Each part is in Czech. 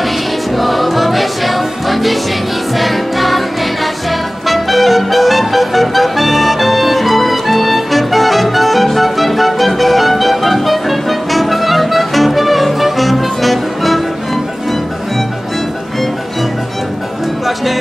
jsem kolíčko obešel, potěšení jsem tam nenašel.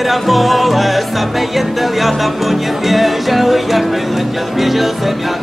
Kláštera bolest a mejetel, já tam po něm běžel, jak by letěl, běžel jsem já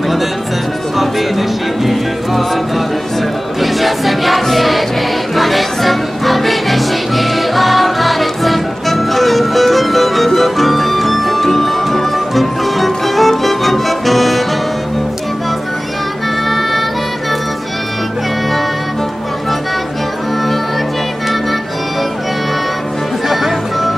mladence. Běžel jsem já věřej mladencem, aby nešinila